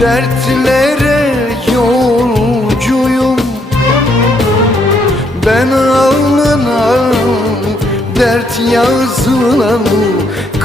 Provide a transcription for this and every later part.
Dertlere yolcuyum. Ben alnına dert yazılan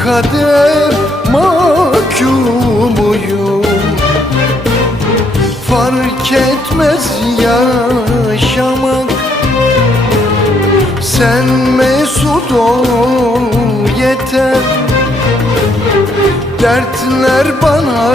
kader mahkumuyum Fark etmez yaşamak. Sen mesut ol yeter. Dertler bana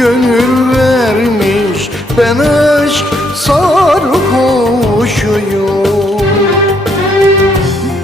gönül vermiş Ben aşk sarhoşuyum.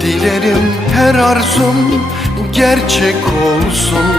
Dilerim her arzum gerçek olsun.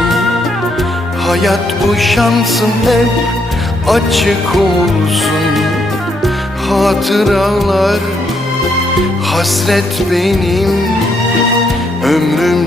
Hayat bu şansım hep açık olsun. Hatıralar hasret benim